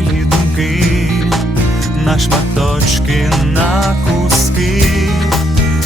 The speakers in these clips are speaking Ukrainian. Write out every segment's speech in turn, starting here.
мої думки, на шматочки, на куски,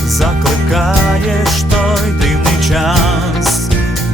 закликаєш той дивний час,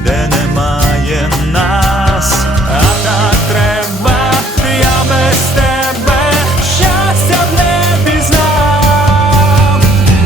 де немає нас, а так треба, я без тебе щастя в небі знав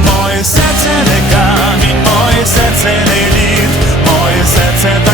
моє серце не камінь, моє серце не лід, моє серце так.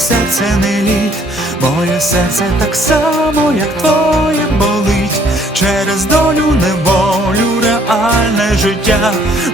серце не літ, моє серце так само, як твоє болить, через долю, неволю, реальне життя,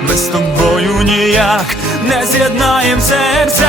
ми з тобою ніяк не з'єднаєм серця.